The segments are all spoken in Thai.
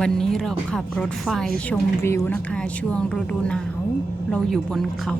วันนี้เราขับรถไฟชมวิวนะคะ ช่วงฤดูหนาว เราอยู่บนเขา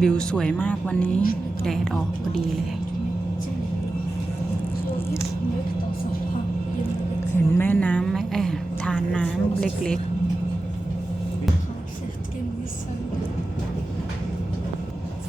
วิวสวยมากวันนี้ แดดออกพอดีเลย เห็นแม่น้ำไหมแอบทานน้ำเล็กๆ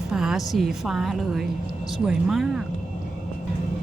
ฟ้าสีฟ้าเลย สวยมาก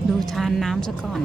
ดูทานน้ำซะก่อน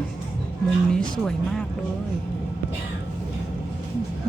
มุมนี้สวยมากเลย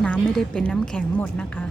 น้ำไม่ได้เป็นน้ำแข็งหมดนะคะ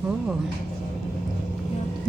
โอ้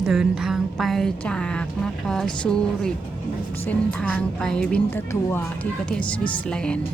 เดินทางไปจากนะคะซูริกเส้นทางไปวินเตอร์ทัวร์ที่ประเทศสวิตเซอร์แลนด์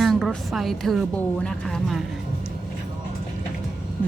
นางรถไฟเทอร์โบนะคะมา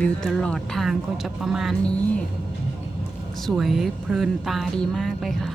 วิวตลอดทางก็จะประมาณนี้ สวยเพลินตาดีมากเลยค่ะ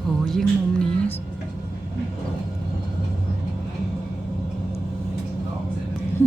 โหยิ่งมุมนี้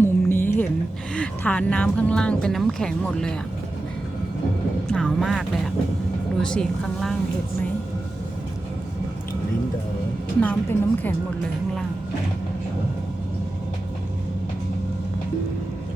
มุมนี้เห็นทานน้ำข้างล่างเป็นน้ำแข็งหมดเลยอะหนาวมากเลยอะดูสิข้างล่างเห็นไหม Linda, น้ำเป็นน้ำแข็งหมดเลยข้างล่าง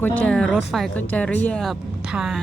ก็จะรถไฟก็จะเรียบทาง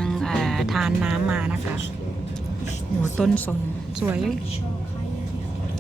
ทานน้ำมานะคะโหต้นสนสวย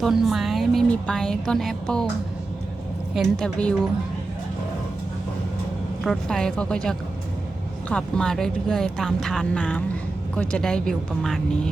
ต้นไม้ไม่มีไปต้นแอปเปิลเห็นแต่วิว รถไฟเขาก็จะขับมาเรื่อยๆ ตามทานน้ำก็จะได้วิวประมาณนี้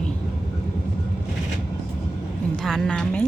เห็นทานน้ำไหม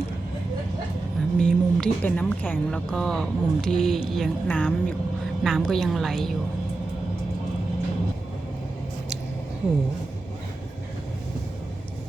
มีมุมที่เป็นน้ำแข็งแล้วก็มุมที่ยังน้ำอยู่น้ำก็ยังไหลอยู่ โห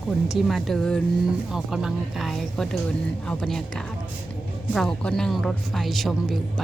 คนที่มาเดินออกกำลังกายก็เดินเอาบรรยากาศ เราก็นั่งรถไฟชมวิวไป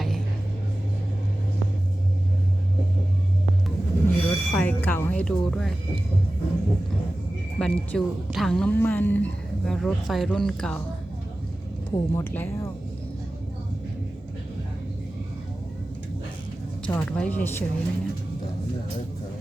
มีรถไฟเก่าให้ดูด้วย บรรจุถังน้ำมันและรถไฟรุ่นเก่า ผูหมดแล้ว จอดไว้เฉยๆเลยนะ da, ne, Alter.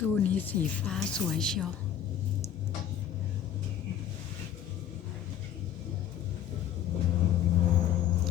ตู้นี้สีฟ้าสวยเชียว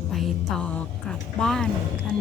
ไปต่อกลับบ้านกัน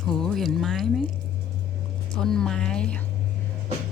โห เห็นไม้ไหม ต้นไม้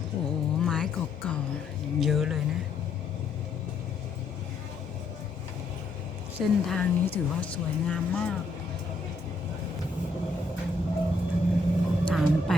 โอ้ไม้เก่าๆ เยอะเลยนะ เส้นทางนี้ถือว่าสวยงามมาก ตามไป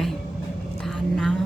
ทานน้ำ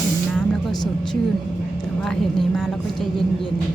เห็นน้ำแล้วก็สดชื่น แต่ว่าเห็นนี้มาแล้วก็จะเย็นเย็นๆ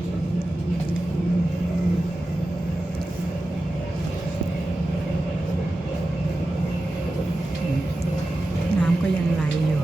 น้ำก็ยังไหลอยู่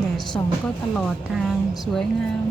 แดดส่องก็ตลอดทางสวยงาม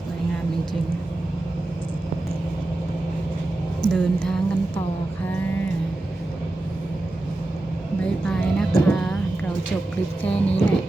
สวยงามจริงๆ เดินทางกันต่อค่ะบายบายนะคะ เราจบคลิปแค่นี้แหละ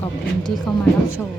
ขอบคุณที่เข้ามารับชม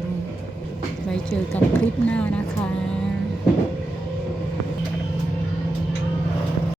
ไว้เจอกันคลิปหน้านะคะ